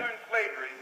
during slavery,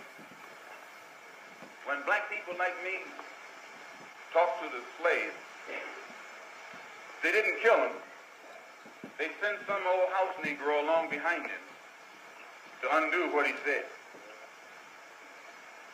when black people like me talked to the slaves, they didn't kill him. They sent some old house Negro along behind him to undo what he said.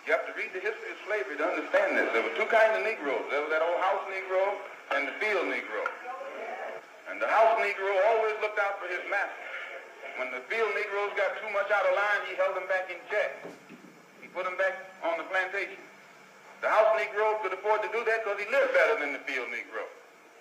You have to read the history of slavery to understand this. There were two kinds of Negroes. There was that old house Negro and the field Negro. And the house Negro always looked out for his master. When the field Negroes got too much out of line, he held them back in check. He put them back on the plantation. The house Negro could afford to do that because he lived better than the field Negro.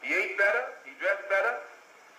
He ate better, he dressed better,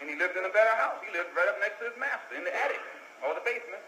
and he lived in a better house. He lived right up next to his master in the attic or the basement.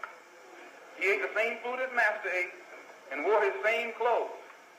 He ate the same food his master ate, and wore his same clothes.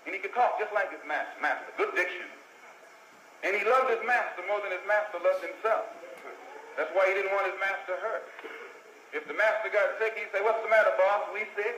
And he could talk just like his master. Good diction. And he loved his master more than his master loved himself. That's why he didn't want his master hurt. If the master got sick, he'd say, what's the matter, boss? We sick?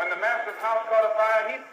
When the master's house caught a fire, he'd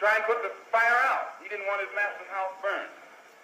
try and put the fire out. He didn't want his master's house burned.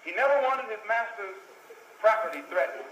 He never wanted his master's property threatened.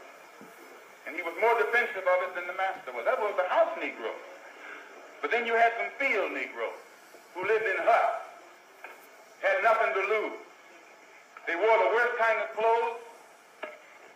And he was more defensive of it than the master was. That was the house Negro. But then you had some field Negroes who lived in huts, had nothing to lose. They wore the worst kind of clothes,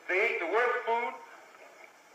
they ate the worst food,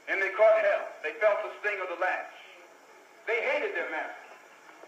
and they caught hell. They felt the sting of the lash. They hated their master.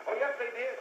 Oh, yes, they did.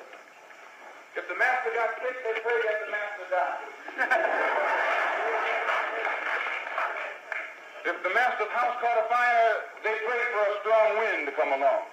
If the master got sick, they prayed that the master died. if the master's house caught a fire, they prayed for a strong wind to come along.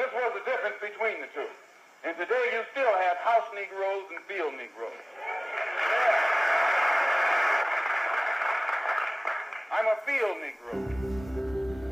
This was the difference between the two. And today you still have house Negroes and field Negroes. I'm a field Negro.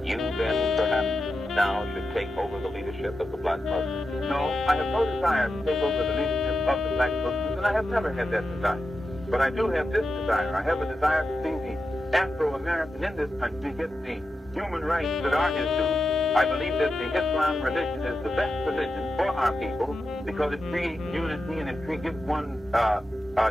You then perhaps now should take over the leadership of the Black Muslims. No, I have no desire to take over the leadership of the Black Muslims, and I have never had that desire. But I do have this desire. I have a desire to see the Afro-American in this country get the human rights that are his due I believe that the Islam religion is the best religion for our people because it creates unity and it gives one uh, uh,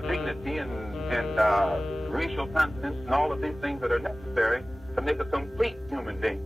dignity and, and uh, racial confidence and all of these things that are necessary to make a complete human being.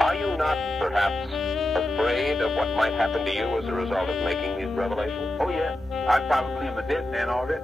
Are you not perhaps afraid of what might happen to you as a result of making these revelations? Oh, yeah, I probably am a dead man already.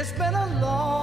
It's been a long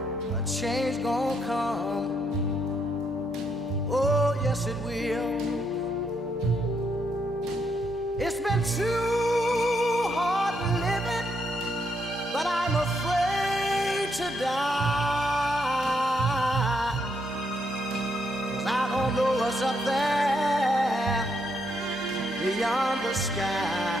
sky.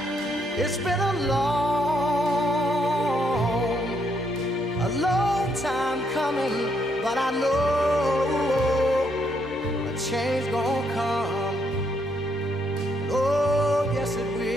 It's been a long, a long time coming, but I know a change gonna come. Oh, yes, it will.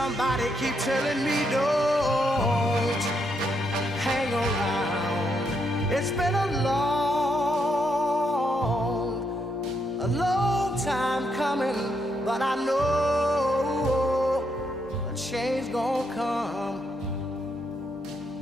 Somebody keep telling me don't hang around. It's been a long, a long time coming, but I know a change gonna come.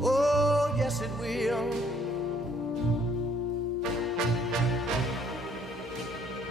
Oh, yes, it will.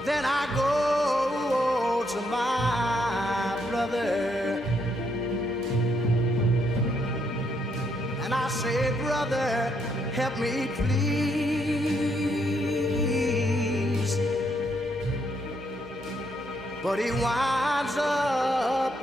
Then I go Brother, help me please. But he winds up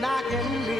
knocking me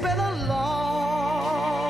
been a long,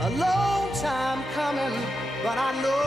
a long time coming, but I know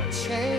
a change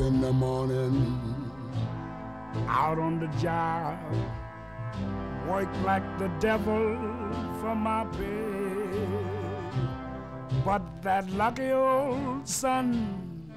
Up in the morning, out on the job, work like the devil for my pay. But that lucky old sun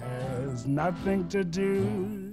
has nothing to do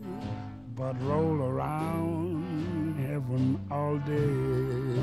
but roll around heaven all day.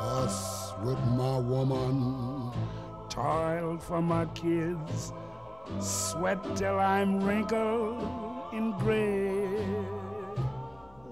fuss with my woman, toil for my kids, sweat till I'm wrinkled in gray.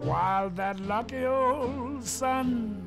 While that lucky old sun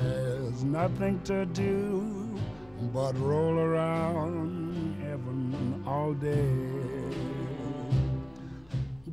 has nothing to do but roll around heaven all day.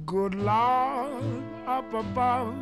Good Lord, up above,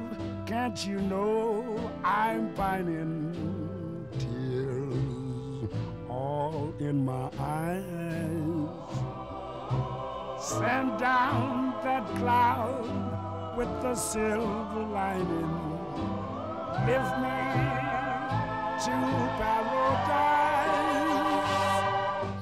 can't you know I'm pining? Tears all in my eyes. Send down that cloud with the silver lining. Lift me to paradise.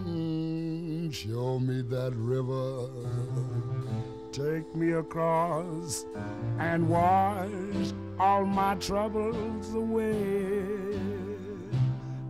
Mm, show me that river. Take me across and wash all my troubles away.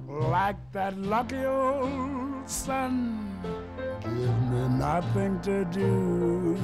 Like that lucky old sun, Give me nothing to do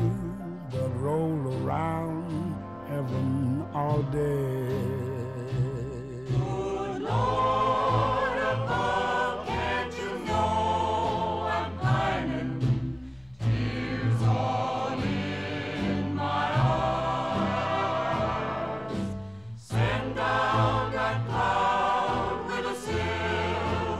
but roll around heaven all day.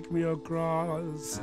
Take me across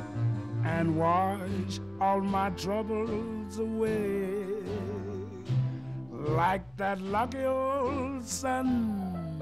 and wash all my troubles away. Like that lucky old sun,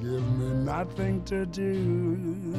Give me nothing to do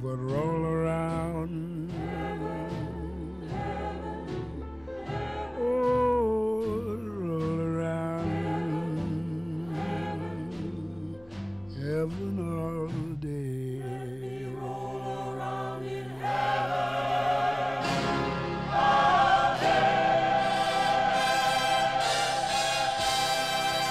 but roll around